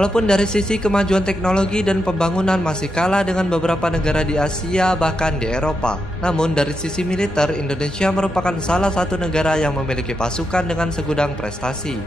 Walaupun dari sisi kemajuan teknologi dan pembangunan masih kalah dengan beberapa negara di Asia bahkan di Eropa. Namun dari sisi militer, Indonesia merupakan salah satu negara yang memiliki pasukan dengan segudang prestasi.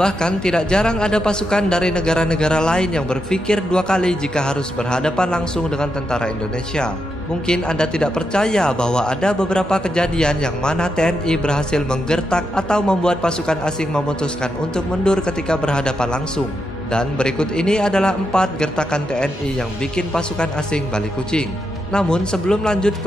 Bahkan tidak jarang ada pasukan dari negara-negara lain yang berpikir dua kali jika harus berhadapan langsung dengan tentara Indonesia. Mungkin Anda tidak percaya bahwa ada beberapa kejadian yang mana TNI berhasil menggertak atau membuat pasukan asing memutuskan untuk mundur ketika berhadapan langsung. Dan berikut ini adalah empat gertakan TNI yang bikin pasukan asing balik kucing. Namun sebelum lanjut ke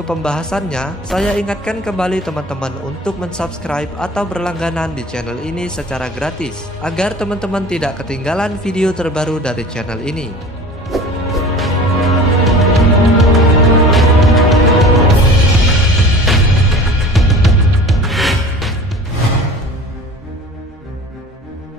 pembahasannya, saya ingatkan kembali teman-teman untuk mensubscribe atau berlangganan di channel ini secara gratis, agar teman-teman tidak ketinggalan video terbaru dari channel ini.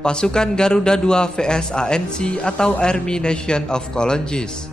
Pasukan Garuda 2 vs ANC atau Army Nation of Colonges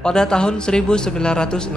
pada tahun 1960,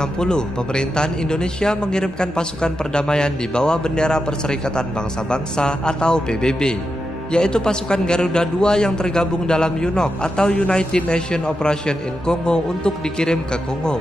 pemerintahan Indonesia mengirimkan pasukan perdamaian di bawah bendera Perserikatan Bangsa-Bangsa atau PBB, yaitu pasukan Garuda II yang tergabung dalam UNOC atau United Nations Operation in Congo untuk dikirim ke Kongo.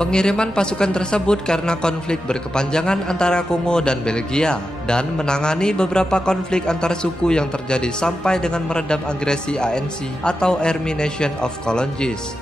Pengiriman pasukan tersebut karena konflik berkepanjangan antara Kongo dan Belgia dan menangani beberapa konflik antar suku yang terjadi sampai dengan meredam agresi ANC atau Army Nation of Colonges.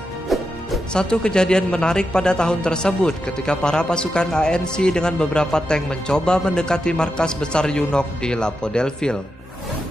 Satu kejadian menarik pada tahun tersebut ketika para pasukan ANC dengan beberapa tank mencoba mendekati markas besar UNOC di Lapo Delville.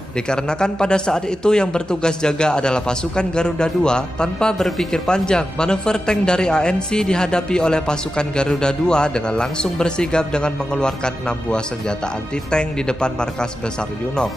Dikarenakan pada saat itu yang bertugas jaga adalah pasukan Garuda II, tanpa berpikir panjang, manuver tank dari ANC dihadapi oleh pasukan Garuda II dengan langsung bersigap dengan mengeluarkan enam buah senjata anti-tank di depan markas besar UNOC.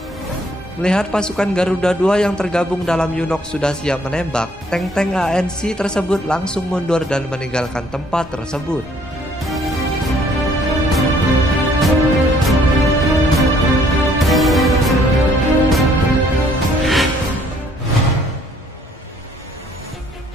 Melihat pasukan Garuda II yang tergabung dalam Yunok sudah siap menembak, tank-tank ANC tersebut langsung mundur dan meninggalkan tempat tersebut.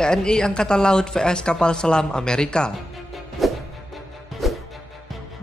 TNI Angkatan Laut vs Kapal Selam Amerika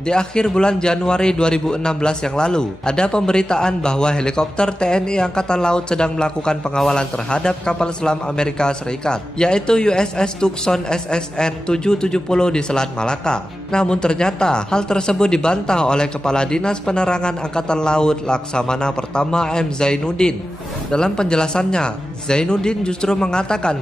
di akhir bulan Januari 2016 yang lalu, ada pemberitaan bahwa helikopter TNI Angkatan Laut sedang melakukan pengawalan terhadap kapal selam Amerika Serikat, yaitu USS Tucson SSN 770 di Selat Malaka. Namun ternyata hal tersebut dibantah oleh Kepala Dinas Penerangan Angkatan Laut Laksamana Pertama M. Zainuddin. Dalam penjelasannya, Zainuddin justru mengatakan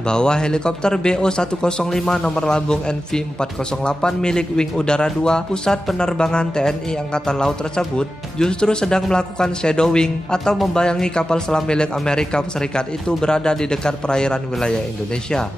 bahwa helikopter BO-105 nomor lambung NV-408 milik Wing Udara 2 Pusat penerbangan TNI Angkatan Laut tersebut justru sedang melakukan shadowing atau membayangi kapal selam milik Amerika Serikat itu berada di dekat perairan wilayah Indonesia.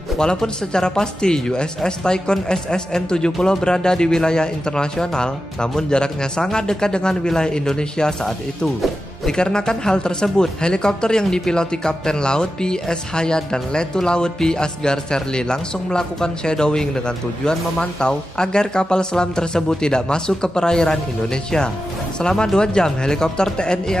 Walaupun secara pasti USS Tycoon SSN-70 berada di wilayah internasional, namun jaraknya sangat dekat dengan wilayah Indonesia saat itu. Dikarenakan hal tersebut, helikopter yang dipiloti Kapten Laut P. S. Hayat dan Letu Laut P. Asgar Serli langsung melakukan shadowing dengan tujuan memantau agar kapal selam tersebut tidak masuk ke perairan Indonesia. Selama dua jam, helikopter TNI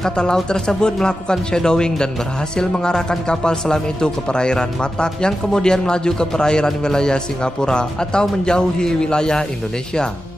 Angkatan Laut tersebut melakukan shadowing dan berhasil mengarahkan kapal selam itu ke perairan Matak yang kemudian melaju ke perairan wilayah Singapura atau menjauhi wilayah Indonesia.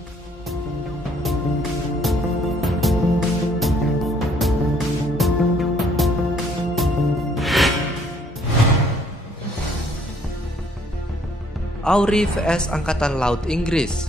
Auri vs Angkatan Laut Inggris.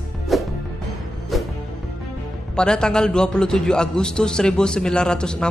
Pada tanggal 27 Agustus 1965,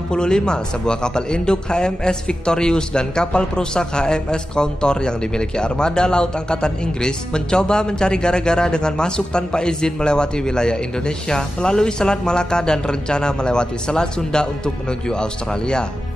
sebuah kapal induk HMS Victorious dan kapal perusak HMS Counter yang dimiliki armada laut angkatan Inggris mencoba mencari gara-gara dengan masuk tanpa izin melewati wilayah Indonesia melalui Selat Malaka dan rencana melewati Selat Sunda untuk menuju Australia.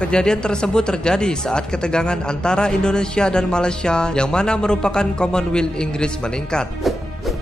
Kejadian tersebut terjadi saat ketegangan antara Indonesia dan Malaysia yang mana merupakan Commonwealth Inggris meningkat.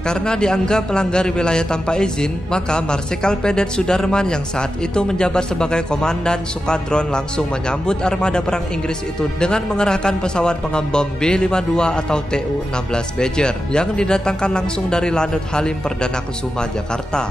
Karena dianggap melanggar wilayah tanpa izin, maka Marsikal Pedet Sudarman yang saat itu menjabat sebagai komandan Sukadron langsung menyambut armada perang Inggris itu dengan mengerahkan pesawat pengembom B-52 atau TU-16 Badger yang didatangkan langsung dari Lanut Halim Perdana Kusuma, Jakarta.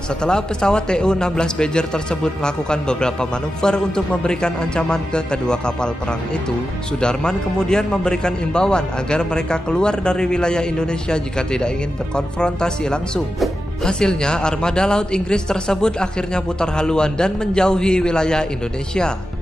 Setelah pesawat TU-16 Badger tersebut melakukan beberapa manuver untuk memberikan ancaman ke kedua kapal perang itu, Sudarman kemudian memberikan imbauan agar mereka keluar dari wilayah Indonesia jika tidak ingin berkonfrontasi langsung. Hasilnya, armada laut Inggris tersebut akhirnya putar haluan dan menjauhi wilayah Indonesia.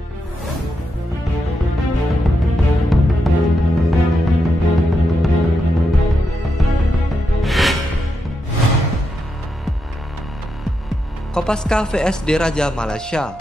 Kopaska vs Diraja Malaysia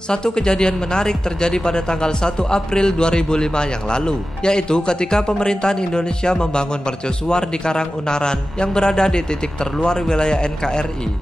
Satu kejadian menarik terjadi pada tanggal 1 April 2005 yang lalu, yaitu ketika pemerintahan Indonesia membangun mercusuar di Karang Unaran yang berada di titik terluar wilayah NKRI.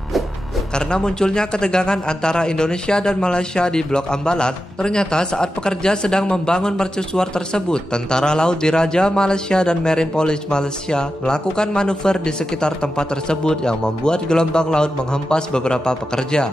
Karena munculnya ketegangan antara Indonesia dan Malaysia di Blok Ambalat, ternyata saat pekerja sedang membangun mercusuar tersebut, tentara laut diraja Malaysia dan Marine Police Malaysia melakukan manuver di sekitar tempat tersebut yang membuat gelombang laut menghempas beberapa pekerja.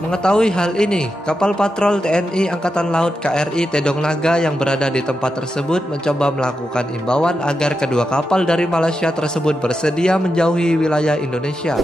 Mengetahui hal ini, kapal patrol TNI Angkatan Laut KRI Tedong Naga yang berada di tempat tersebut mencoba melakukan imbauan agar kedua kapal dari Malaysia tersebut bersedia menjauhi wilayah Indonesia.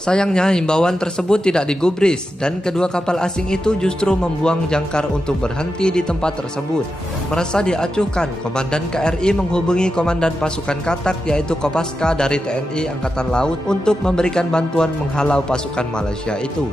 Sayangnya himbauan tersebut tidak digubris dan kedua kapal asing itu justru membuang jangkar untuk berhenti di tempat tersebut. Merasa diacuhkan, Komandan KRI menghubungi Komandan Pasukan Katak yaitu Kopaska dari TNI Angkatan Laut untuk memberikan bantuan menghalau pasukan Malaysia itu.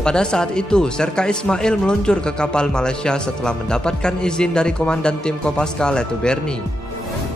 Pada saat itu, Serka Ismail meluncur ke kapal Malaysia setelah mendapatkan izin dari Komandan Tim Kopaska Letu Berni.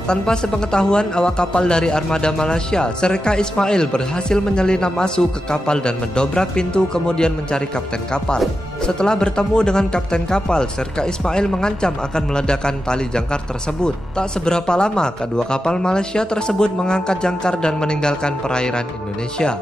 Tanpa sepengetahuan awak kapal dari armada Malaysia, Serka Ismail berhasil menyelinap masuk ke kapal dan mendobrak pintu kemudian mencari kapten kapal. Setelah bertemu dengan kapten kapal, Serka Ismail mengancam akan meledakkan tali jangkar tersebut. Tak seberapa lama, kedua kapal Malaysia tersebut mengangkat jangkar dan meninggalkan perairan Indonesia.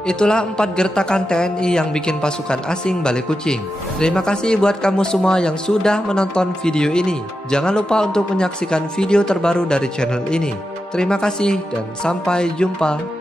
Itulah empat gertakan TNI yang bikin pasukan asing balik kucing. Terima kasih buat kamu semua yang sudah menonton video ini. Jangan lupa untuk menyaksikan video terbaru dari channel ini. Terima kasih dan sampai jumpa.